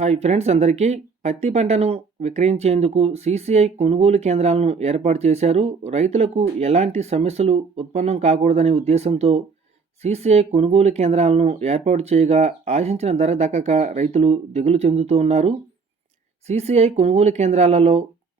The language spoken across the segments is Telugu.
హాయ్ ఫ్రెండ్స్ అందరికీ పత్తి పంటను విక్రయించేందుకు సీసీఐ కొనుగోలు కేంద్రాలను ఏర్పాటు చేశారు. రైతులకు ఎలాంటి సమస్యలు ఉత్పన్నం కాకూడదనే ఉద్దేశంతో సీసీఐ కొనుగోలు కేంద్రాలను ఏర్పాటు చేయగా ఆశించిన ధర దక్కక రైతులు దిగులు చెందుతూ ఉన్నారు. సీసీఐ కొనుగోలు కేంద్రాలలో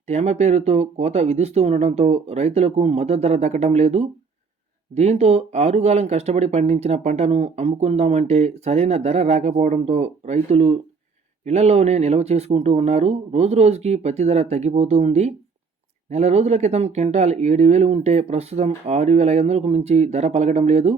తేమ పేరుతో కోత విధిస్తూ ఉండడంతో రైతులకు మద్దతు ధర దక్కడం లేదు. దీంతో ఆరుగాలం కష్టపడి పండించిన పంటను అమ్ముకుందామంటే సరైన ధర రాకపోవడంతో రైతులు ఇళ్ళలోనే నిల్వ చేసుకుంటూ ఉన్నారు. రోజు రోజుకి పత్తి ధర తగ్గిపోతూ ఉంది. నెల రోజుల క్రితం క్వింటాల్ ఏడు వేలు ఉంటే ప్రస్తుతం ఆరు వేల ఐదు వందలకు మించి ధర పలకడం లేదు.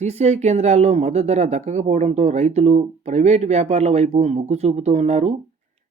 సీసీఐ కేంద్రాల్లో మద్దతు ధర దక్కకపోవడంతో రైతులు ప్రైవేటు వ్యాపారుల వైపు మొగ్గు చూపుతూ ఉన్నారు.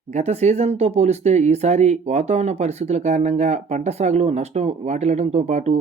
గత సీజన్తో పోలిస్తే ఈసారి వాతావరణ పరిస్థితుల కారణంగా పంట సాగులో నష్టం వాటిల్లడంతో పాటు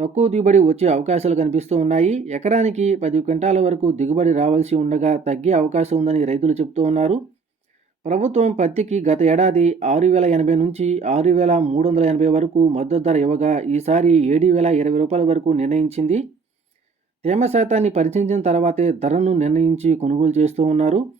తక్కువ దిగుబడి వచ్చే అవకాశాలు కనిపిస్తూ ఉన్నాయి. ఎకరానికి పది క్వింటాల వరకు దిగుబడి రావాల్సి ఉండగా తగ్గే అవకాశం ఉందని రైతులు చెబుతూ ఉన్నారు. ప్రభుత్వం పత్తికి గత ఏడాది ఆరు వేల ఎనభై నుంచి ఆరు వేల మూడు వందల ఎనభై వరకు మద్దతు ధర ఇవ్వగా ఈసారి ఏడు వేల ఇరవై రూపాయల వరకు నిర్ణయించింది. తేమ శాతాన్ని పరిశీలించిన తర్వాతే ధరను నిర్ణయించి కొనుగోలు చేస్తూ ఉన్నారు.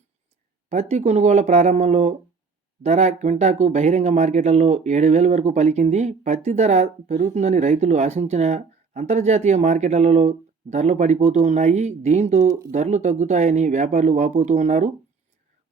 పత్తి కొనుగోళ్ళ ప్రారంభంలో ధర క్వింటాకు బహిరంగ మార్కెట్లలో ఏడు వేల వరకు పలికింది. పత్తి ధర పెరుగుతుందని రైతులు ఆశించిన అంతర్జాతీయ మార్కెట్లలో ధరలు పడిపోతూ ఉన్నాయి. దీంతో ధరలు తగ్గుతాయని వ్యాపారులు వాపోతూ ఉన్నారు.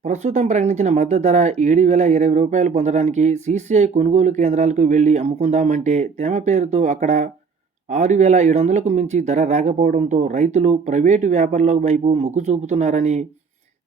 ప్రస్తుతం ప్రకటించిన మద్దతు ధర ఏడు వేల ఇరవై రూపాయలు పొందడానికి సీసీఐ కొనుగోలు కేంద్రాలకు వెళ్ళి అమ్ముకుందామంటే తేమ పేరుతో అక్కడ ఆరు వేల ఏడు వందలకు మించి ధర రాకపోవడంతో రైతులు ప్రైవేటు వ్యాపారుల వైపు మొగ్గు చూపుతున్నారని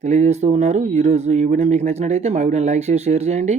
తెలియజేస్తూ ఉన్నారు. ఈరోజు ఈ వీడియో మీకు నచ్చినట్టయితే మా వీడియోని లైక్ చేసి షేర్ చేయండి.